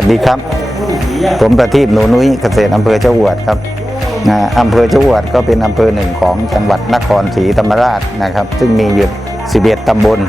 สวัสดีครับ ผมประทีปหนูนุ้ยเกษตรอำเภอเจ้าอวดครับนะอำเภอเจ้าอวดก็เป็นอำเภอหนึ่งของจังหวัดนครศรีธรรมราชนะครับ ซึ่งมีอยู่ 11 ตำบล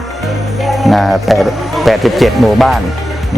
นะ87 หมู่บ้าน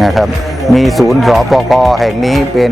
นะครับ มีศูนย์สปกแห่งนี้เป็น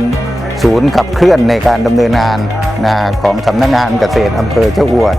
ศูนย์ขับเคลื่อนในการดำเนินงานนะของสำนักงานเกษตรอำเภอเจ้าอวด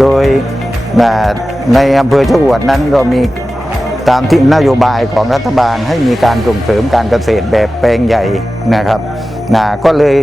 โดยนะในอำเภอเจ้าอวดนั้นก็มี ตามที่นโยบายของรัฐบาลให้มีการส่งเสริมการเกษตรแบบแปลงใหญ่นะครับนะก็เลย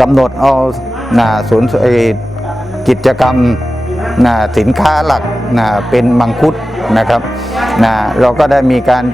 กำหนดเอานะศูนย์กิจกรรมนะสินค้าหลักนะเป็นมังคุดนะครับนะเราก็ได้มีการ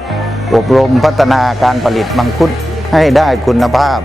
อบรมพัฒนาการผลิตมังคุดให้ได้คุณภาพ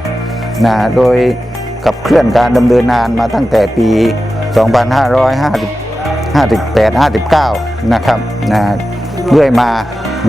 นะโดยกับเคลื่อนการดำเนินงานมาตั้งแต่ปี 2558-59 นะครับนะ เรื่อยมา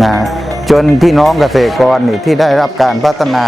นะจนพี่น้องเกษตรกรนี่ที่ได้รับการพัฒนา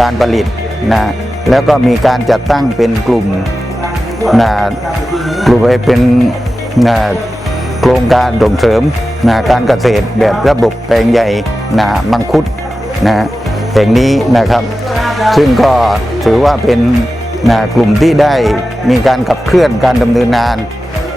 การผลิตนะแล้วก็มีการจัดตั้งเป็นกลุ่มนะกลุ่มไอ้เป็นนะโครงการส่งเสริมนะการเกษตรแบบระบบแปลงใหญ่นะมังคุดนะแห่งนี้นะครับ ซึ่งก็ถือว่าเป็นนะกลุ่มที่ได้มีการขับเคลื่อนการดำเนินงาน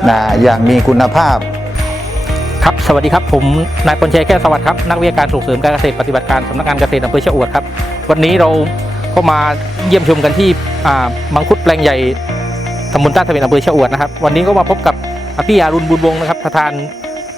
นะอย่างมีคุณภาพ ครับสวัสดีครับผมนายพลชัยแก้วสวัสดิ์ครับนักวิชาการส่งเสริมการเกษตรปฏิบัติการสำนักงานเกษตรอำเภอชะอวดครับวันนี้เราก็มาเยี่ยมชมกันที่อ่ามังคุดแปลงใหญ่ตำบลต้าทะเบียนอำเภอชะอวดนะครับ วันนี้ก็มาพบกับพี่อารุณบุญวงศ์นะครับประธาน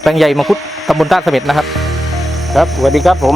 แปลงใหญ่มังคุดตำบลต้าทะเบียนนะครับ ครับสวัสดีครับผม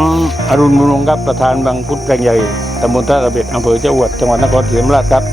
อรุณบุญรงค์ครับประธานบางพุทธแปลงใหญ่ตำบลท่าระเบ็ดอำเภอเจ้าอวดจังหวัดนครศรีธรรมราชครับ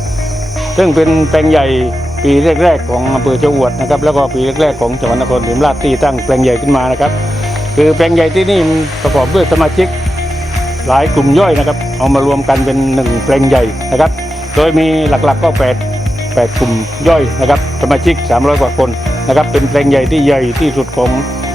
ซึ่งเป็นแปลงใหญ่ ปีแรกๆของอำเภอเจ้าอวดนะครับแล้วก็ปีแรกๆของจังหวัดนครศรีธรรมราชที่ตั้งแปลงใหญ่ขึ้นมานะครับ คือแปลงใหญ่ที่นี่ประกอบด้วยสมาชิกหลายกลุ่มย่อยนะครับเอามารวมกันเป็นหนึ่งแปลงใหญ่นะครับ โดยมีหลักๆก็แปดแปดกลุ่มย่อยนะครับสมาชิก 300 กว่าคนนะครับเป็นแปลงใหญ่ที่ใหญ่ที่สุดของ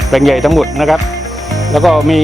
แปลงใหญ่ทั้งหมดนะครับ แล้วก็มี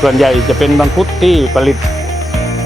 ส่วนใหญ่จะเป็นบางคุดที่ผลิต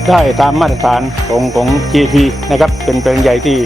ได้ตามมาตรฐานของของ GP นะครับเป็นแปลงใหญ่ที่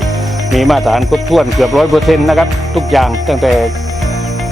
มีมาตรฐานครบถ้วนเกือบร้อยเปอร์เซ็นต์นะครับ ทุกอย่างตั้งแต่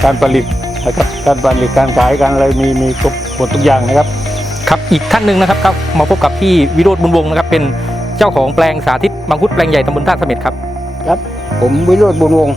การผลิตนะครับการผลิตการขายการอะไรมีมีครบหมดทุกอย่างนะครับครับอีกท่านหนึ่งนะครับครับมาพบกับพี่วิโรธบุญวงศ์นะครับ เป็นเจ้าของแปลงสาธิตมังคุดแปลงใหญ่ตำบลท่าเสม็ดครับครับ ผมวิโรจน์บุญวงศ์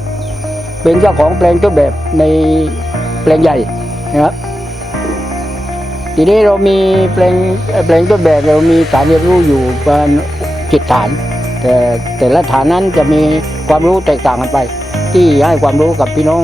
เป็นเจ้าของแปลงต้นแบบในแปลงใหญ่นะครับทีนี้เรามีแปลงเอ่อแปลงต้นแบบเรามีฐานเรียนรู้อยู่ประมาณจิตฐาน แต่แต่ละฐานนั้นจะมีความรู้แตกต่างกันไป ที่ให้ความรู้กับพี่น้อง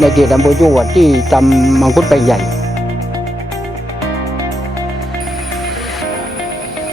ในเขตอำเภอจังหวัดที่ทำมังคุดแปลงใหญ่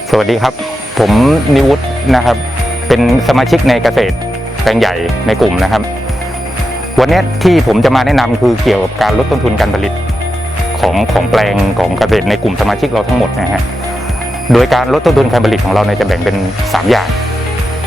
สวัสดีครับ ผมนิวุฒินะครับ เป็นสมาชิกในเกษตรแปลงใหญ่ในกลุ่มนะครับ วันนี้ที่ผมจะมาแนะนำคือเกี่ยวกับการลดต้นทุนการผลิตของของแปลงของเกษตรในกลุ่มสมาชิกเราทั้งหมดนะฮะโดยการลดต้นทุนการผลิตของเราเนี่ยจะแบ่งเป็น 3 อย่าง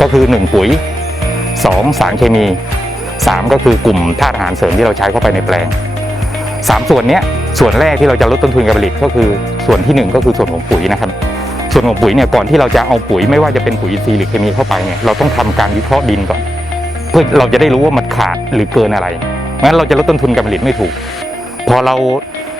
ก็คือ 1 ปุ๋ย 2 สารเคมี 3 ก็คือกลุ่มธาตุอาหารเสริมที่เราใช้เข้าไปในแปลง 3 ส่วนนี้ส่วนแรกที่เราจะลดต้นทุนการผลิตก็คือส่วนทีหนึ่1 ก็คือส่วนของปุ๋ยนะครับส่วนของปุ๋ยเนี่ยก่อนที่เราจะเอาปุ๋ยไม่ว่าจะเป็นปุ๋ยอินทรีย์หรือเคมีเข้าไปเนี่ยเราต้องทำการวิเคราะห์ดินก่อน เพื่อเราจะได้รู้ว่ามันขาดหรือเกินอะไรงั้นเราจะลดต้นทุนการผลิตไม่ถูก พอเรา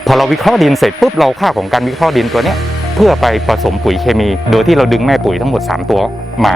พอเราวิเคราะห์ดินเสร็จปุ๊บเราเอาค่าของการวิเคราะห์ดินตัวเนี้ยเพื่อไปผสมปุ๋ยเคมี โดยที่เราดึงแม่ปุ๋ยทั้งหมด 3 ตัวมา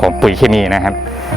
ของปุ๋ยเคมีนะครับ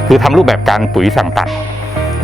คือทำรูปแบบการปุ๋ยสั่งตัด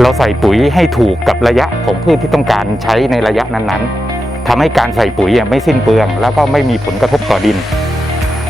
เราใส่ปุ๋ยให้ถูกกับระยะของพืชที่ต้องการใช้ในระยะนั้นๆทำให้การใส่ปุ๋ยไม่สิ้นเปลือง แล้วก็ไม่มีผลกระทบต่อดิน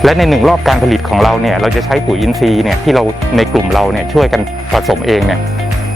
และในหนึ่งรอบการผลิตของเราเนี่ยเราจะใช้ปุ๋ยอินทรีย์เนี่ยที่เราในกลุ่มเราเนี่ยช่วยกันผสมเองเนี่ย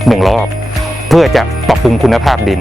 หนึ่งรอบ เพื่อจะปรับปรุงคุณภาพดิน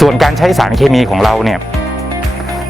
ส่วนการใช้สารเคมีของเราเนี่ย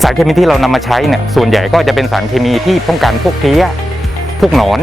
สารเคมีที่เรานำมาใช้เนี่ยส่วนใหญ่ก็จะเป็นสารเคมีที่ป้องกันพวกเพลี้ยพวกหนอน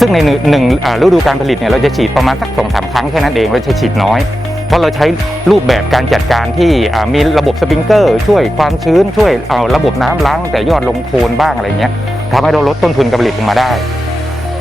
ซึ่งในหนึ่งฤดูการผลิตเนี่ยเราจะฉีดประมาณสักสองสามครั้งแค่นั้นเองเราจะฉีดน้อย เพราะเราใช้รูปแบบการจัดการที่มีระบบสปริงเกอร์ ช่วยความชื้นช่วยเอาระบบน้ำล้างแต่ยอดลงโคนบ้างอะไรเงี้ยทำให้เราลดต้นทุนการผลิตลงมาได้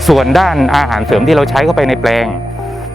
ส่วนด้านอาหารเสริมที่เราใช้เข้าไปในแปลง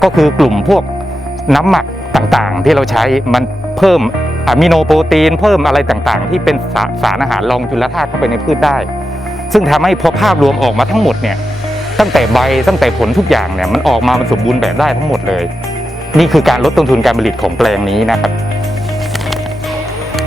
ก็คือกลุ่มพวกน้ำหมักต่างๆ ที่เราใช้มันเพิ่มอะมิโนโปรตีน เพิ่มอะไรต่างๆ ที่เป็นสาสารอาหารรองจุลธาตุเข้าไปในพืชได้ ซึ่งทำให้พอภาพรวมออกมาทั้งหมดเนี่ย ตั้งแต่ใบตั้งแต่ผลทุกอย่างเนี่ยมันออกมามันสมบูรณ์แบบได้ทั้งหมดเลย นี่คือการลดต้นทุนการผลิตของแปลงนี้นะครับ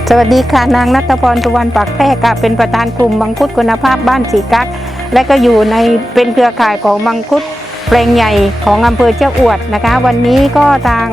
สวัสดีค่ะนางนัทพรตุวันปากแพรกค่ะเป็นประธานกลุ่มมังคุดคุณภาพบ้านสีกัก และก็อยู่ในเป็นเครือข่ายของมังคุดแปลงใหญ่ของอำเภอเจ้าอวดนะคะ วันนี้ก็ทาง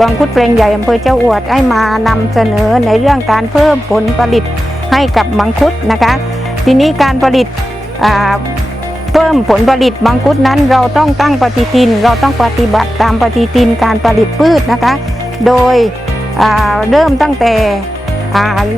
มังคุดแปลงใหญ่อำเภอเจ้าอวดให้มานำเสนอในเรื่องการเพิ่มผลผลิตให้กับมังคุดนะคะ ทีนี้การผลิตอ่า เพิ่มผลผลิตมังคุดนั้นเราต้องตั้งปฏิทิน เราต้องปฏิบัติตามปฏิทินการผลิตพืชนะคะ โดยเริ่มตั้งแต่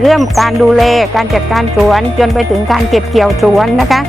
เรื่องการดูแลการจัดการสวนจนไปถึงการเก็บเกี่ยวสวนนะคะ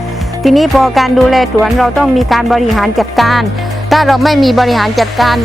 ทีนี้พอการดูแลสวนเราต้องมีการบริหารจัดการ ถ้าเราไม่มีบริหารจัดการ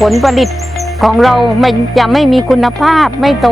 ผลผลิตของเราไม่จะไม่มีคุณภาพไม่โต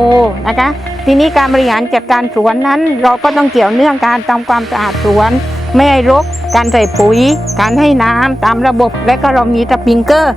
นะคะ ทีนี้การบริหารจัดการสวนนั้น เราก็ต้องเกี่ยวเนื่องการทำความสะอาดสวน ไม่ให้รก การใส่ปุ๋ย การให้น้ำตามระบบ และก็เรามีสปริงเกอร์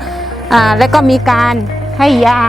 อ่าและก็มีการให้ยา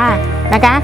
นะคะ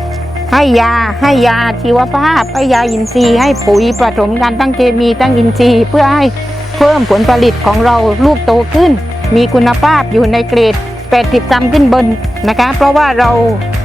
ให้ยาให้ยาชีวภาพให้ยาอินทรีย์ให้ปุ๋ยผสมกันทั้งเคมีทั้งอินทรีย์ เพื่อให้เพิ่มผลผลิตของเราลูกโตขึ้น มีคุณภาพอยู่ในเกรด 80 กรัมขึ้นบนนะคะ เพราะว่าเรา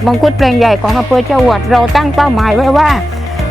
มังคุดแปลงใหญ่ของอำเภอเจ้าวดเราตั้งเป้าหมายไว้ว่า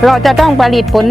เราจะต้องผลิตผล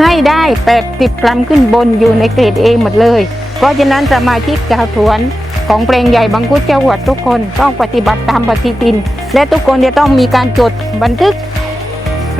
ให้ได้ 80 กรัมขึ้นบนอยู่ในเกรด A หมดเลย เพราะฉะนั้นสมาชิกชาวสวนของแปลงใหญ่บางคุดเจ้าอวดทุกคนต้องปฏิบัติตามปฏิทิน และทุกคนจะต้องมีการจดบันทึก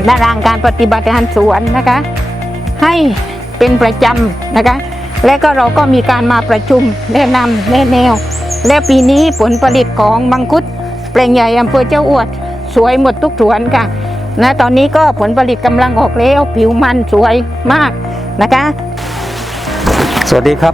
ตารางการปฏิบัติงานสวนนะคะ ให้เป็นประจำนะคะ และก็เราก็มีการมาประชุมแนะนำแนะแนว และปีนี้ผลผลิตของมังคุดแปลงใหญ่อำเภอเจ้าอวด สวยหมดทุกสวนค่ะ นะตอนนี้ก็ผลผลิตกำลังออกแล้วผิวมันสวยมากนะคะ สวัสดีครับ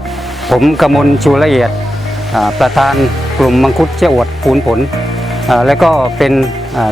ผมกมลชูละเอียดประธานกลุ่มมังคุดเจ้าอวดภูนผล และก็เป็น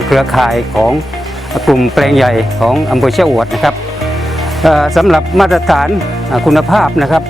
เครือข่ายของกลุ่มแปลงใหญ่ของอำเภอเจ้าอวดนะครับสำหรับมาตรฐานคุณภาพนะครับ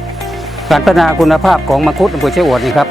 การพัฒนาคุณภาพของมังคุดอำเภอเจ้าอวดนี่ครับ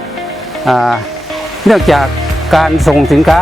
เนื่องจากการส่งสินค้า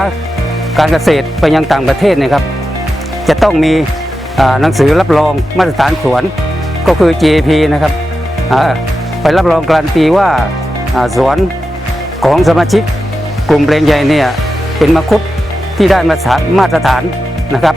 การเกษตรไปยังต่างประเทศนะครับ จะต้องมีหนังสือรับรองมาตรฐานสวนก็คือ GAP นะครับไปรับรองการันตีว่าอ่าสวนของสมาชิกกลุ่มแปลงใหญ่เนี่ยเป็นมังคุดที่ได้มาตรฐานมาตรฐานนะครับ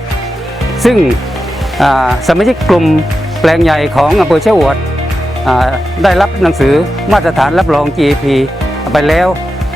ซึ่งสมาชิกกลุ่มแปลงใหญ่ของอำเภอเชยอวดอได้รับหนังสือมาตรฐานรับรอง GAP ไปแล้ว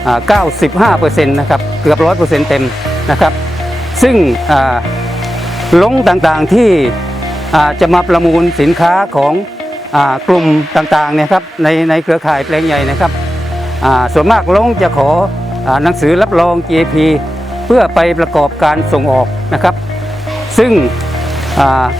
อ่า95%นะครับ เกือบ 100%เต็มนะครับ ซึ่ง ลงต่างๆที่จะมาประมูลสินค้าของอกลุ่มต่างๆเนี่ยครับในในเครือข่ายแปลงใหญ่นะครับส่วนมากลงจะขอหนังสือรับรอง GAP เพื่อไปประกอบการส่งออกนะครับ ซึ่ง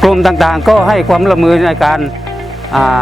กลุ่มต่างๆ ก็ให้ความร่วมมือในการ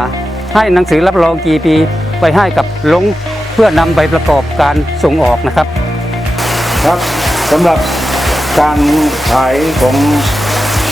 าให้หนังสือรับรอง GAP ไปให้กับลงเพื่อนำไปประกอบการส่งออกนะครับ ครับสำหรับการขายของ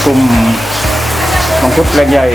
กลุ่มมังคุดแปลงใหญ่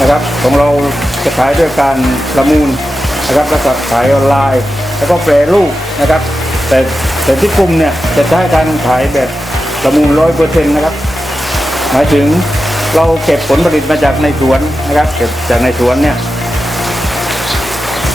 นะครับ ของเราจะขายด้วยการประมูลนะครับแล้วก็ขายออนไลน์ แล้วก็แปรรูปนะครับ แต่แต่ที่กลุ่มเนี่ยจะใช้การขายแบบประมูลร้อยเปอร์เซ็นต์นะครับ หมายถึงเราเก็บผลผลิตมาจากในสวนนะครับ เก็บจากในสวนเนี่ย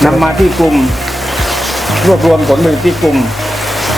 นำมาที่กลุ่มรวบรวมผลผลิตที่กลุ่ม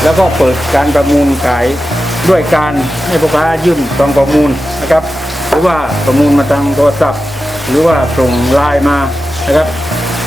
แล้วก็เปิดการประมูลขาย ด้วยการให้พ่อค้ายื่นซองประมูลนะครับ หรือว่าประมูลมาทางโทรศัพท์ หรือว่าส่งไลน์มานะครับ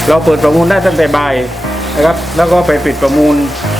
เราเปิดประมูลได้ตั้งแต่บ่ายนะครับ แล้วก็ไปปิดประมูล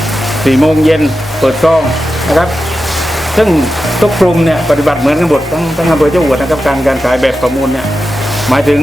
4โมงเย็นเปิดซองนะครับ ซึ่งทุกกลุ่มเนี่ยปฏิบัติเหมือนกันหมดทั้งทั้งอำเภอเจ้าอวดนะครับการการขายแบบประมูลเนี่ยหมายถึง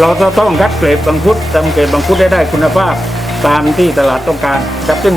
เราจะต้องคัดเกรดบางคุดทำเกรดบางคุดได้ได้คุณภาพตามที่ตลาดต้องการครับซึ่ง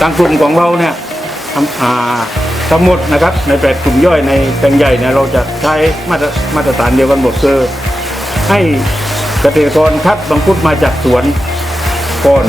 ทางกลุ่มของเราเนี่ยทำอ่า ทั้งหมดนะครับในแปดกลุ่มย่อยในแปลงใหญ่เนี่ยเราจะใช้มาตรมาตรฐานเดียวกันหมดคือให้เกษตรกรคัดบางคุดมาจากสวนก่อน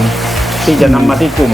ที่จะนำมาที่กลุ่ม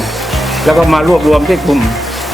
แล้วก็มารวบรวมที่กลุ่ม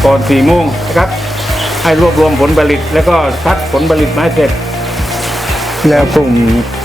ก่อนสี่โมงนะครับ ให้รวบรวมผลผลิต แล้วก็คัดผลผลิตมาให้เสร็จ แล้วกลุ่ม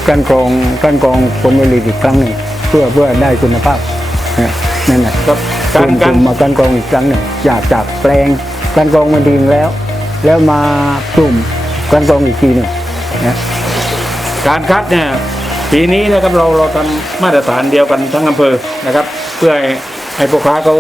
การกรองการกรองผลผลิตอีกครั้งหนึ่งเพื่อเพื่อได้คุณภาพนะนั่นแหละครับกการลุ่มกการลุ่มมาการกรองอีกครั้งหนึ่งจากจากแปลง การกรองมาดีแล้ว แล้วมาปรุ่มการกรองอีกทีหนึ่งนะการคัดเนี่ยปีนี้นะครับเราเราทำมาตรฐานเดียวกันทั้งอำเภอนะครับ เพื่อให้ผู้ค้าเขา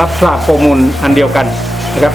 รับทราบข้อมูลอันเดียวกันนะครับ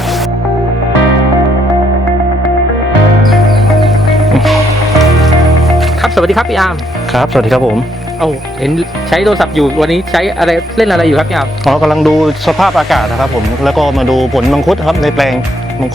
ครับสวัสดีครับพี่อาร์มครับ สวัสดีครับผม เอ้าเห็นใช้โทรศัพท์อยู่วันนี้ใช้อะไรเล่นอะไรอยู่ครับพี่อาร์มอ๋อกำลังดูสภาพอากาศนะครับผมแล้วก็มาดูผลมังคุดครับในแปลง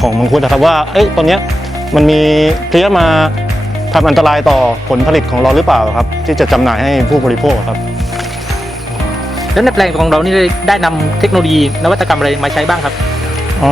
ของมังคุดนะครับว่าเอ้ยตอนเนี้ยมันมีเพลี้ยมาทำอันตรายต่อผลผลิตของเราหรือเปล่าครับ ที่จะจำหน่ายให้ผู้บริโภคครับ แล้วในแปลงของเรานี่ได้ได้นำเทคโนโลยีนวัตกรรมอะไรมาใช้บ้างครับ เอ่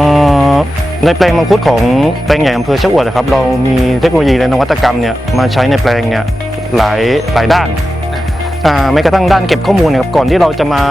อในแปลงมังคุดของแปลงใหญ่อำเภอชะอวดนะครับ เรามีเทคโนโลยีและนวัตกรรมเนี่ยมาใช้ในแปลงเนี่ยหลายหลายด้านอ่า แม้กระทั่งด้านเก็บข้อมูลเนยครับก่อนที่เราจะมา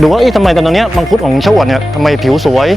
ดูว่าเอ๊ะทำไมตอนนี้มังคุดของชวดเนี่ยทำไมผิวสวย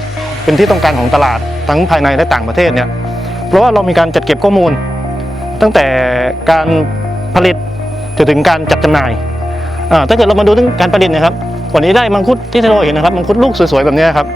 เป็นที่ต้องการของตลาดทั้งภายในและต่างประเทศเนี่ยเพราะว่าเรามีการจัดเก็บข้อมูล ตั้งแต่การผลิตจนถึงการจัดจำหน่ายถ้าเกิดเรามาดูเรื่องการผลิตนะครับวันนี้ได้มังคุดที่เราเห็นนะครับมังคุดลูกสวยๆแบบนี้ครับ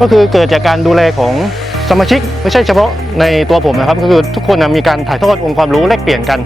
ก็คือเกิดจากการดูแลของสมาชิกไม่ใช่เฉพาะในตัวผมนะครับ ก็คือทุกคนนะมีการถ่ายทอดองค์ความรู้แลกเปลี่ยนกัน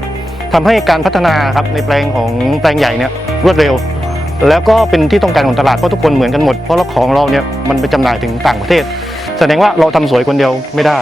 ทำให้การพัฒนาครับในแปลงของแปลงใหญ่เนี่ยรวดเร็ว แล้วก็เป็นที่ต้องการของตลาดเพราะทุกคนเหมือนกันหมดเพราะของเราเนี่ยมันไปจำหน่ายถึงต่างประเทศ แสดงว่าเราทำสวยคนเดียวไม่ได้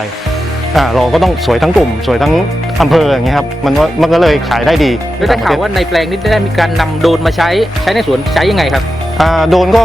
อ่าเราก็ต้องสวยทั้งกลุ่ม สวยทั้งอำเภออย่างเงี้ยครับมันก็มันก็เลยขายได้ดีแล้วได้ข่าวว่าในแปลงนี้ได้มีการนำโดรนมาใช้ใช้ในสวนใช้ยังไงครับอ่าโดนก็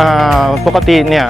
อ่าปกติเนี่ย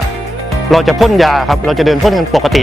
เราจะพ่นยาครับเราจะเดินพ่นกันปกติ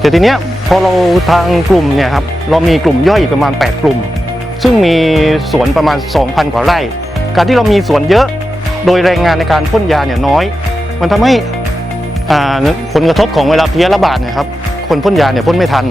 แต่ทีเนี้ยพอเราทางกลุ่มเนี่ยครับเรามีกลุ่มย่อยอีกประมาณ 8 กลุ่ม ซึ่งมีสวนประมาณ 2,000 กว่าไร่ การที่เรามีสวนเยอะโดยแรงงานในการพ่นยาเนี่ยน้อย มันทำให้ผลกระทบของเวลาเพี้ยระบาดเนี่ยครับคนพ่นยาเนี่ยพ่นไม่ทัน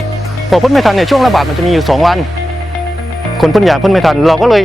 พอพ่นไม่ทันเนี่ยช่วงระบาดมันจะมีอยู่ 2 วัน คนพ่นยาพ่นไม่ทัน เราก็เลย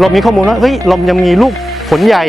เรามีข้อมูลว่าเฮ้ยเรายังมีลูกผลใหญ่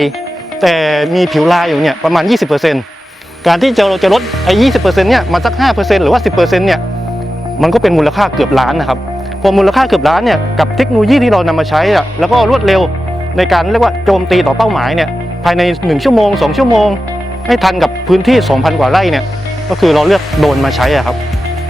แต่มีผิวลายอยู่เนี่ยประมาณ 20%การที่เราจะลดไอ้20%เนี่ยมาสัก 5%หรือว่า 10%เนี่ยมันก็เป็นมูลค่าเกือบล้านนะครับ พอมูลค่าเกือบล้านเนี่ยกับเทคโนโลยีที่เรานำมาใช้อะแล้วก็รวดเร็วในการเรียกว่าโจมตีต่อเป้าหมายเนี่ยภายใน 1 ชั่วโมง 2 ชั่วโมง ให้ทันกับพื้นที่ 2,000 กว่าไร่เนี่ยก็คือเราเลือกโดรนมาใช้อะครับ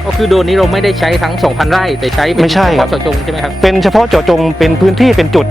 ก็คือโดรนนี้เราไม่ได้ใช้ทั้ง 2,000 ไร่แต่ใช้เป็นไม่ใช่เฉครับพาะเจาะจงใช่ไหมครับเป็นเฉพาะเจาะจงเป็นพื้นที่เป็นจุด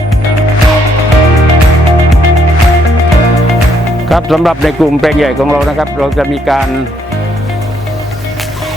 ครับสำหรับในกลุ่มแปลงใหญ่ของเรานะครับ เราจะมีการ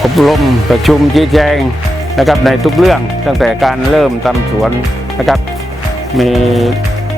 อบรมประชุมชี้แจง นะครับในทุกเรื่องตั้งแต่การเริ่มทำสวนนะครับ มี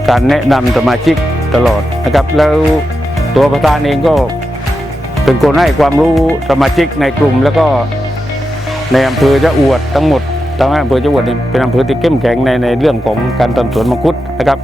การแนะนำสมาชิกตลอดนะครับ แล้วตัวประธานเองก็เป็นคนให้ความรู้สมาชิกในกลุ่ม แล้วก็ในอำเภอจะอวดทั้งหมดทำให้อำเภอจะอวดเนี่ยเป็นอำเภอที่เข้มแข็งในในเรื่องของการทำสวนมังคุดนะครับ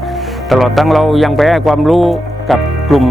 ตลอดทั้งเรายังไปให้ความรู้กับกลุ่ม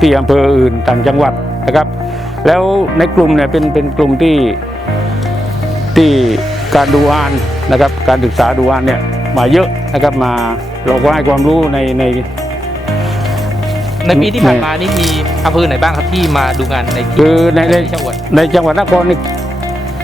ที่อำเภออื่นต่างจังหวัดนะครับ แล้วในกลุ่มเนี่ยเป็นเป็นกลุ่มที่ที่ การดูอ่านนะครับการศึกษาดูอ่านเนี่ยมาเยอะนะครับมาเราก็ให้ความรู้ในในในปีที่ผ่านมานี่มีอำเภอไหนบ้างครับที่มาดูงานในที่คือในในที่จังหวัดในจังหวัดนครนี่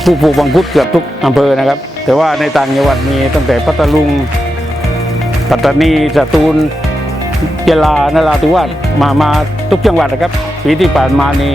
ผู้ปลูกบางพุดเกือบทุกอำเภอนะครับ แต่ว่าในต่างจังหวัดมีตั้งแต่พัทลุงปัตตานีสตูลยะลานราธิวาสมามาทุกจังหวัดนะครับ ปีที่ผ่านมานี่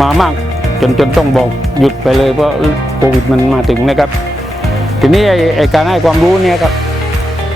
มามากจนจนต้องบอกหยุดไปเลยเพราะโควิดมันมาถึงนะครับ ทีนี้ไอ้การให้ความรู้เนี่ยครับ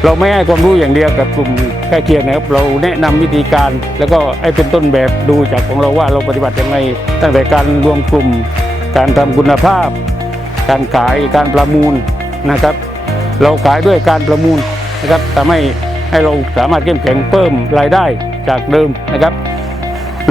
เราไม่ให้ความรู้อย่างเดียวกับกลุ่มใกล้เคียงนะครับ เราแนะนำวิธีการ แล้วก็ให้เป็นต้นแบบดูจากของเราว่าเราปฏิบัติยังไงตั้งแต่การรวมกลุ่ม การทำคุณภาพ การขายการประมูลนะครับ เราขายด้วยการประมูลนะครับทำให้ให้เราสามารถเข้มแข็งเพิ่มรายได้จากเดิมนะครับ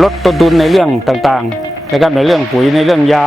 ลดต้นทุนในเรื่องต่างๆนะครับในเรื่องปุ๋ยในเรื่องยา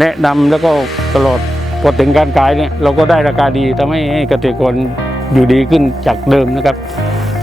แนะนำแล้วก็ตลอด พอถึงการขายเนี่ยเราก็ได้ราคาดีทำให้ให้เกษตรกรอยู่ดีขึ้นจากเดิมนะครับ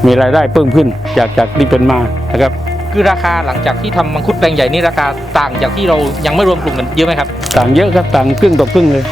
มีรายได้เพิ่มขึ้นจากจากที่เป็นมานะครับ คือราคาหลังจากที่ทำมังคุดแปลงใหญ่นี่ราคาต่างจากที่เรายังไม่รวมกลุ่มกันเยอะไหมครับ ต่างเยอะครับต่างครึ่งต่อครึ่งเลย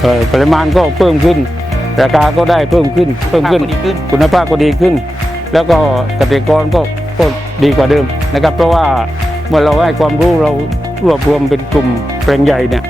เอ่อปริมาณก็เพิ่มขึ้น ราคาก็ได้เพิ่มขึ้น เพิ่มขึ้นภาพก็ดีขึ้น คุณภาพก็ดีขึ้น แล้วก็เกษตรกรก็ก็ดีกว่าเดิมนะครับ เพราะว่าเมื่อเราให้ความรู้เรารวบรวมเป็นกลุ่มแปลงใหญ่เนี่ย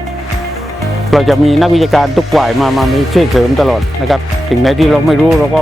เราจะมีนักวิชาการทุกฝ่ายมามามีช่วยเสริมตลอดนะครับสิ่งไหนที่เราไม่รู้เราก็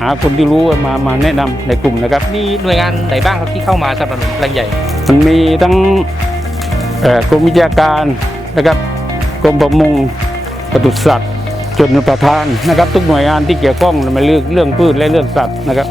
หาคนที่รู้มามาแนะนำในกลุ่มนะครับ มีหน่วยงานไหนบ้างครับที่เข้ามาสนับสนุนแปลงใหญ่ มันมีทั้งเอ่อกรมวิชาการนะครับกรมประมงปศุสัตว์จนประทานนะครับ ทุกหน่วยงานที่เกี่ยวข้องในเรื่องเรื่องพืชและเรื่องสัตว์นะครับ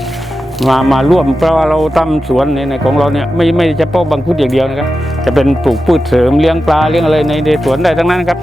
มามาร่วมเพราะว่าเราทำสวนในในของเราเนี่ยไม่ไม่เฉพาะบางคุดอย่างเดียวนะครับ จะเป็นปลูกพืชเสริมเลี้ยงปลาเลี้ยงอะไรในในสวนได้ทั้งนั้นครับ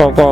ก็ก็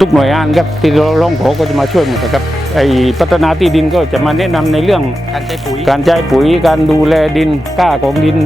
ทุกหน่วยงานครับที่เราร้องขอก็จะมาช่วยหมดครับไอ้พัฒนาที่ดินก็จะมาแนะนำในเรื่องการใช้ปุ๋ยการใช้ปุ๋ยการดูแลดินกล้าของดิน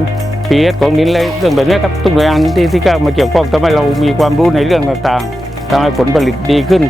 พีเอสของดินอะไรเรื่องแบบนี้ครับทุกหน่วยงานที่ที่เข้ามาเกี่ยวข้องทำให้เรามีความรู้ในเรื่องต่างๆทำให้ผลผลิตดีขึ้น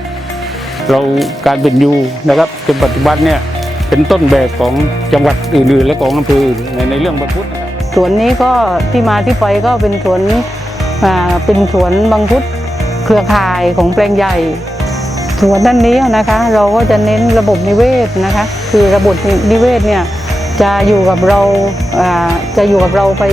เราการเป็นอยู่นะครับจนปัจจุบันเนี่ยเป็นต้นแบบของจังหวัดอื่นๆ และของอำเภอในในเรื่องบังคุดนะครับสวนนี้ก็ที่มาที่ไปก็เป็นสวนอ่าเป็นสวนมังคุด เครือข่ายของแปลงใหญ่สวนด้านนี้นะคะ เราก็จะเน้นระบบนิเวศนะคะ คือระบบนิเวศเนี่ยจะอยู่กับเราจะอยู่กับเราไป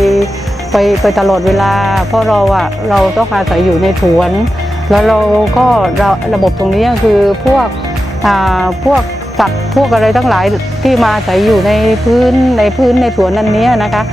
ไปไปตลอดเวลา เพราะเราอะเราต้องอาศัยอยู่ในสวน แล้วเราก็ราระบบตรงนี้คือพวกพวกสัตว์พวกอะไรทั้งหลายที่มาอาศัยอยู่ในพื้นในพื้นในสวนนั้นนี้นะคะ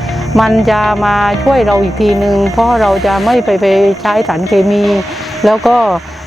มันจะมาช่วยเราอีกทีหนึ่งเพราะเราจะไม่ไปไปใช้สารเคมี แล้วก็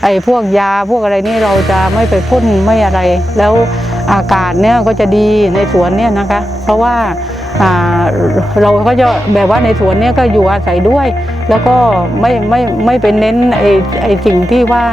ไอ้พวกยาพวกอะไรนี่เราจะไม่ไปพ่นไม่อะไร แล้วอากาศเนี่ยก็จะดีในสวนเนี่ยนะคะ เพราะว่าอ่าเราก็จะแบบว่าในสวนเนี่ยก็อยู่อาศัยด้วย แล้วก็ไม่ไม่ไม่เป็นเน้นไอ้ไอ้สิ่งที่ว่า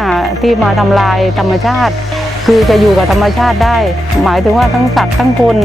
ที่มาทำลายธรรมชาติ คือจะอยู่กับธรรมชาติได้ หมายถึงว่าทั้งสัตว์ทั้งคน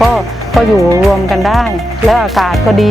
ก็ก็อยู่รวมกันได้ แล้วอากาศก็ดี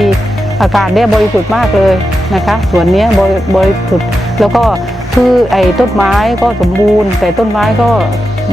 อากาศเนี่ยบริสุทธิ์มากเลยนะคะสวนเนี้ยบริบริสุทธิ์แล้วก็ คือไอ้ต้นไม้ก็สมบูรณ์ แต่ต้นไม้ก็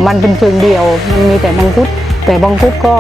มันเป็นเชิงเดียว มันมีแต่มังคุด แต่บางคุดก็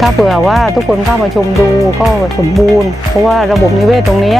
ถ้าเผื่อว่าทุกคนเข้ามาชมดูก็สมบูรณ์ เพราะว่าระบบนิเวศตรงนี้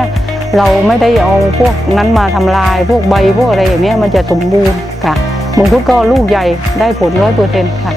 เราไม่ได้เอาพวกนั้นมาทำลาย พวกใบพวกอะไรอย่างนี้มันจะสมบูรณ์ค่ะมังคุดก็ลูกใหญ่ได้ผลร้อยเปอร์เซ็นต์ค่ะ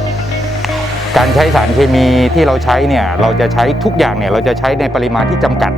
การใช้สารเคมีที่เราใช้เนี่ยเราจะใช้ทุกอย่างเนี่ยเราจะใช้ในปริมาณที่จำกัด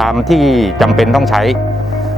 ตามที่จำเป็นต้องใช้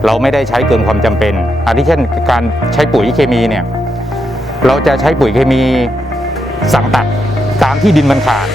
เราไม่ได้ใช้เกินความจำเป็นอาทิเช่นการใช้ปุ๋ยเคมีเนี่ยเราจะใช้ปุ๋ยเคมีสั่งตัดตามที่ดินมันขาด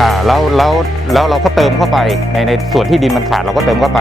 อ่าแล้วแล้วแล้วเราก็เติมเข้าไปในในส่วนที่ดินมันขาดเราก็เติมเข้าไป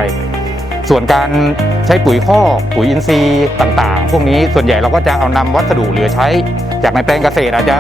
ส่วนการใช้ปุ๋ยคอกปุ๋ยอินทรีย์ต่างๆ พวกนี้ส่วนใหญ่เราก็จะเอานำวัสดุเหลือใช้ จากในแปลงเกษตรอาจจะ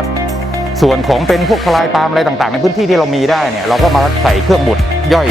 ส่วนของเป็นพวกทลายปาล์มอะไรต่างๆ ในพื้นที่ที่เรามีได้เนี่ยเราก็มาใส่เครื่องบดย่อย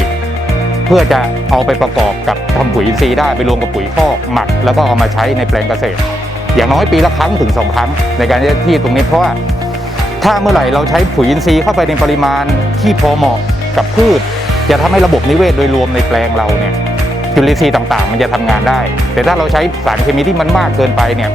เพื่อจะเอาไปประกอบกับทำปุ๋ยอินทรีย์ได้ไปรวมกับปุ๋ยคอกหมัก แล้วก็เอามาใช้ในแปลงเกษตร อย่างน้อยปีละครั้งถึงสองครั้ง ในการที่ตรงนี้เพราะว่าถ้าเมื่อไหร่เราใช้ปุ๋ยอินทรีย์เข้าไปในปริมาณที่พอเหมาะกับพืช จะทำให้ระบบนิเวศโดยรวมในแปลงเราเนี่ยจุลินทรีย์ต่างๆ มันจะทำงานได้ แต่ถ้าเราใช้สารเคมีที่มันมากเกินไปเนี่ย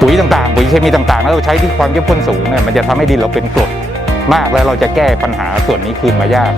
ปุ๋ยต่างๆ ปุ๋ยเคมีต่างๆ แล้วเราใช้ที่ความเข้มข้นสูงเนี่ยมันจะทำให้ดินเราเป็นกรดมากแล้วเราจะแก้ปัญหาส่วนนี้คืนมายาก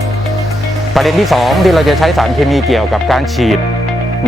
ประเด็นที่สองที่เราจะใช้สารเคมีเกี่ยวกับการฉีด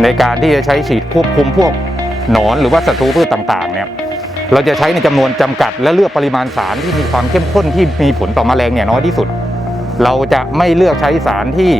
ในการที่จะใช้ฉีดควบคุมพวกหนอนหรือว่าศัตรูพืชต่างๆเนี่ยเราจะใช้ในจำนวนจำกัด และเลือกปริมาณสารที่มีความเข้มข้นที่มีผลต่อแมลงเนี่ยน้อยที่สุด เราจะไม่เลือกใช้สารที่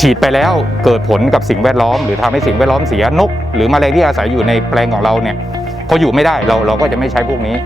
ฉีดไปแล้วเกิดผลกับสิ่งแวดล้อม หรือทำให้สิ่งแวดล้อมเสียนก หรือแมลงที่อาศัยอยู่ในแปลงของเราเนี่ยเขาอยู่ไม่ได้เราเราก็จะไม่ใช้พวกนี้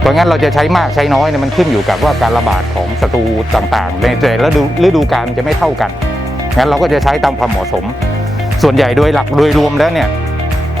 เพราะงั้นเราจะใช้มากใช้น้อยเนี่ยมันขึ้นอยู่กับว่าการระบาดของศัตรูต่างๆ ในแต่ละฤดูฤดูกาลจะไม่เท่ากันงั้นเราก็จะใช้ตามความเหมาะสม ส่วนใหญ่โดยหลักโดยรวมแล้วเนี่ย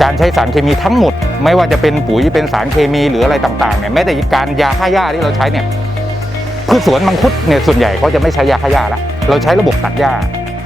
การใช้สารเคมีทั้งหมด ไม่ว่าจะเป็นปุ๋ยเป็นสารเคมีหรืออะไรต่างๆเนี่ยแม้แต่การยาฆ่าหญ้าที่เราใช้เนี่ยพืชสวนมังคุดเนี่ยส่วนใหญ่เขาจะไม่ใช้ยาฆ่าหญ้าละเราใช้ระบบตัดหญ้า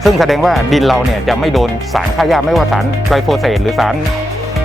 ซึ่งแสดงว่าดินเราเนี่ยจะไม่โดนสารฆ่าหญ้าไม่ว่าสารไกลโฟเสตหรือสาร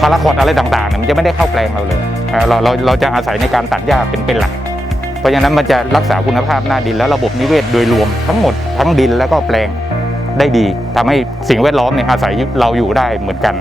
พาราคอดอะไรต่างๆเนี่ยมันจะไม่ได้เข้าแปลงเราเลยเราเราเราจะอาศัยในการตัดหญ้าเป็นเป็นหลัก เพราะฉะนั้นมันจะรักษาคุณภาพหน้าดินและระบบนิเวศโดยรวมทั้งหมดทั้งดินแล้วก็แปลงได้ดีทำให้สิ่งแวดล้อมเนี่ยอาศัยเราอยู่ได้เหมือนกัน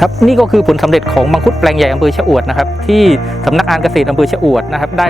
ครับนี่ก็คือผลสำเร็จของมังคุดแปลงใหญ่อำเภอชะอวดนะครับที่สำนักงานเกษตรอำเภอชะอวดนะครับได้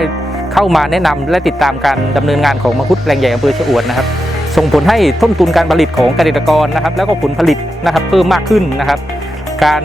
เข้ามาแนะนำและติดตามการดำเนินงานของมังคุดแปลงใหญ่อำเภอชะอวดนะครับส่งผลให้ต้นทุนการผลิตของเกษตรกรนะครับแล้วก็ผลผลิตนะครับเพิ่มมากขึ้นนะครับ การ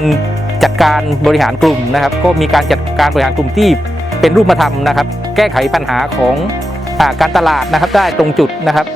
จัดการบริหารกลุ่มนะครับ ก็มีการจัดการบริหารกลุ่มที่เป็นรูปธรรมนะครับ แก้ไขปัญหาของอการตลาดนะครับ ได้ตรงจุดนะครับ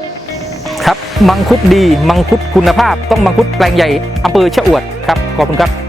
ครับมังคุดดี มังคุดคุณภาพ ต้องมังคุดแปลงใหญ่อำเภอชะอวดครับขอบคุณครับ